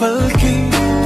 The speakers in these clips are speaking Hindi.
पल की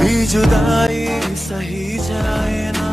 भी जुदाई सही जाए ना?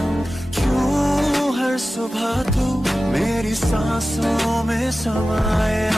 हर सुबह तू मेरी सांसों में समाए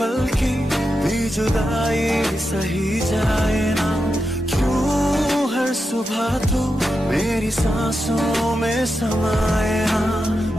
पल की भी जुदाई सही जाए ना। क्यों हर सुबह तू मेरी सांसों में समाए ना?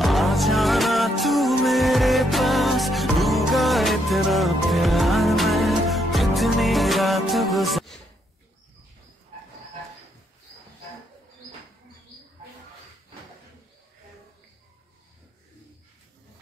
आ जाना तू मेरे पास, दूँगा इतना प्यार मैं। कितनी रात गुजार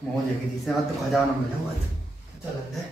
मौज है किसी से आज तो खजाना मिला हुआ था। चल अंदर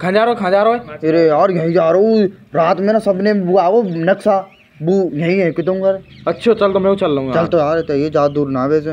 कहाँ जा रहे हो कहाँ जा रहे हो अरे यार यहीं जा रहा हूँ। रात में ना सबने बुआ वो नक्शा वो यहीं है कितों घर? अच्छा चल तो मैं चल लूँगा। चल तो यार तो ये ज़्यादा दूर ना वैसे।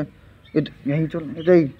यहीं चल यहीं-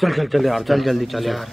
चल चल चल यार चल जल्दी चल यार।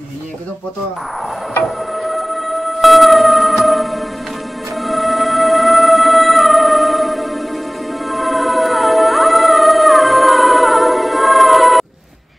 यहीं है कितों पता?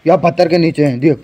या पत्थर के नीचे हैं देख।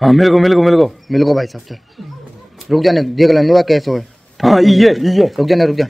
हाँ मिल को मिल को मिल को मिल को भाई साहब चल। रुक जाने देख लेंगे कैसे हो। हाँ ये ये। रुक जा नहीं रुक जा।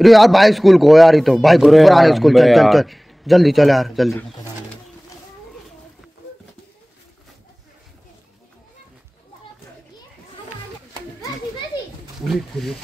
अरे यार भाई स्कूल को यार ये तो। भाई को पुराने स्कूल चल चल चल। जल्दी चल यार जल्दी।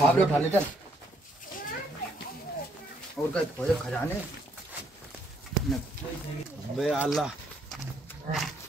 आप उठा ले चल और क्या खोजे खजाने। बे अल्लाह।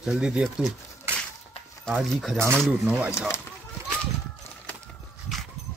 जल्दी देख तू। आज ही खजाना लूटना भाई साहब।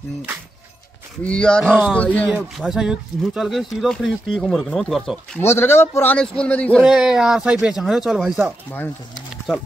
यार हाँ ये भाई साहब यूँ यूँ चल के सीधा फिर यूँ तीख उम्र का कर सो मुझे लगा वो पुराने स्कूल में दिखे अरे यार सही पहचान चल भाई साहब। भाई में चल। चल।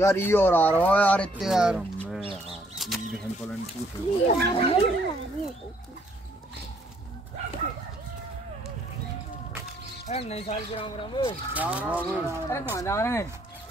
यार ये और आ रहा हो यार इतने यार।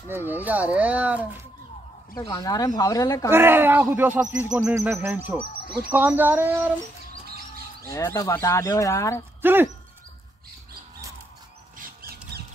नहीं यही जा रहे हैं यार। अरे यार खुद सब चीज़ को निर्णय छो कुछ काम जा रहे हैं यार। हम ये तो बता दो यार। चल।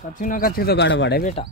कछु ना कछु तो गड़बड़ है बेटा।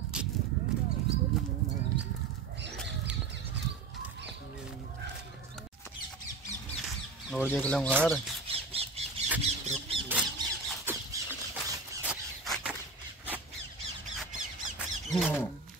और देख लूँगा यार।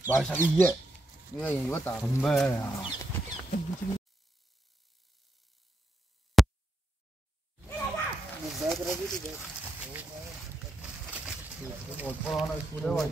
भाई साहब ये।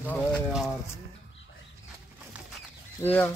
यार यार,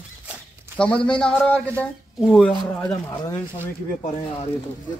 समझ में ना आ रहा कितने? ओ यार राजा महाराजा समय की भी परे यार ये तो ये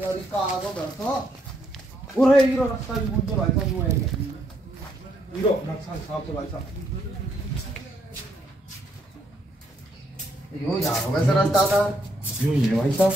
यार इसका आगो घर तो रास्ता भी मुझे भाई साहब है हीरो नक्शा साहब से भाई साहब यूँ यार वैसे रास्ता था यूँ ही है भाई साहब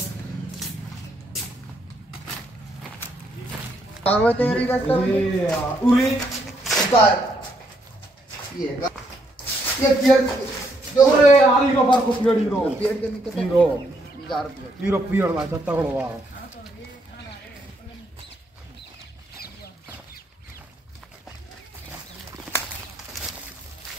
हुए तेरे रास्ता यार अरे इसका ये का ये पेड़ जो अरे यार हीरो बार को पीड़ हीरो पेड़ के नीचे हीरो हीरो पीड़ भाई साहब तगड़ो वाह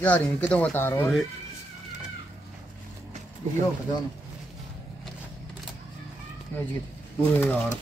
यार ये कितों बता रहा हूँ अरे हीरो खजाना ये जीत अरे यार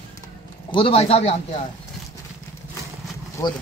खुद भाई साहब यहाँ पे आए खुद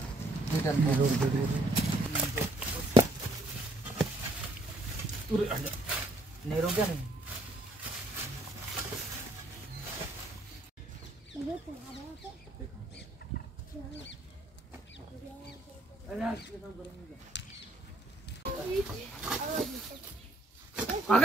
नहीं रुक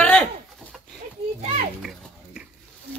रे।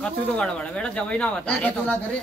कथू तो गड़बड़ है बेटा जब ना बता रहे तो। कतू ना करे।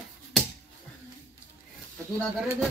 कतू ना करे दे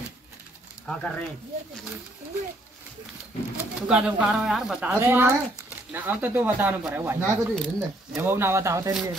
क्या कर रहे हैं? तू का दो रहा यार? बता दे। ना यार ना अब तो तू बताना पड़े भाई। ना कतू जब वो ना बताओ तो नहीं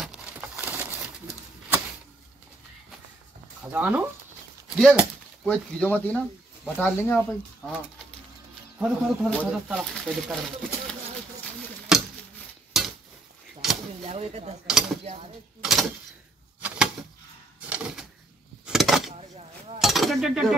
खजानो? देख कोई चीज़ों मत ही ना। बता लेंगे आप ही। खोलो खोलो खोलो खोलो चलो कोई दिक्कत नहीं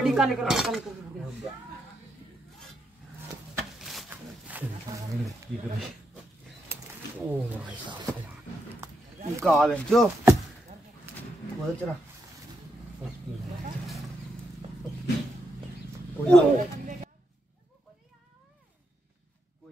निकल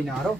ना रो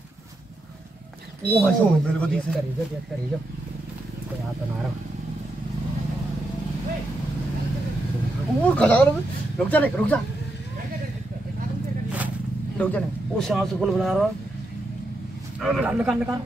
वो हसो। मेरे को दिखे करी जो चेक करी जो कोई हाथ ना रहो। वो खड़ा रो रुक जा रुक जा। रुक जा रे। सांस को बुला रहा। निकाल निकाल निकाल।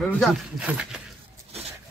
रुक जा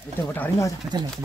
इतने बता रही ना आजा चल चल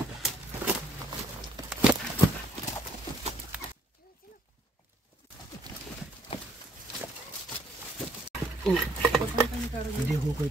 देखो कोई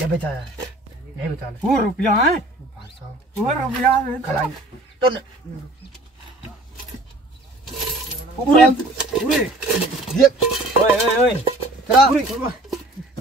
ये बेचाया है ये बेचा ले। वो रुपया है। भाई साहब वो रुपया है। खलाई। तो पूरे पूरे। देख ओए ओए ओए। तेरा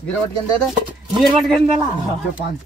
गिरावट के अंदर है मेरे मट के अंदर ला। जो पाँच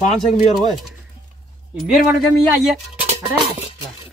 पाँच सौ मियर होए के है अरे।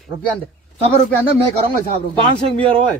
रुपया अंदर सौ रुपया अंदर मैं करूँगा हिसाब रुक पाँच सौ मियर होए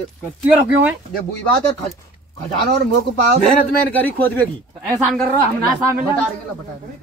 क्यों है। बुरी बात है खज, खजाना और मुँह को पाओ मेहनत मैंने करी की तो एहसान कर रहा हम ना शामिल बता रही बता रही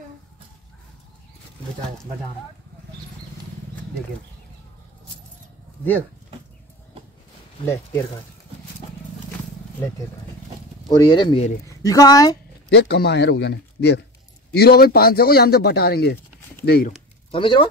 बेचाया बता रहा देख। देख। ले तेर का ले तेर का और ये रे मेरे। ये कहाँ है? देख कमा है रुक जाने देख। हीरो भाई पाँच सौ को हम से बटा रहेंगे देख हीरो। समझ रहे हो?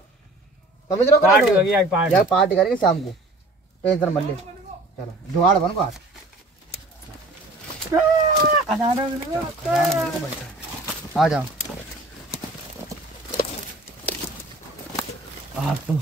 समझ रहे हो? पार्टी करेंगे शाम को। टेंशन मत ले। चलो जुगाड़ बन बात आ जाओ। आप तो।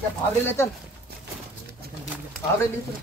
क्या भावरे ले चल? भावरे ले चल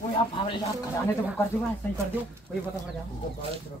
वो यार फावले जा खजाने तो वो कर दो सही कर दो। वही पता पड़ जाओ वो भावरे जाए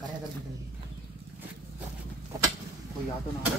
करे जल्दी जल्दी। कोई आ तो ना रहा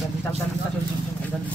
जल्दी चल चल चल चल जल्दी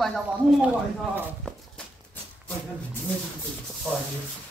ये भाई साहब आप- छोरी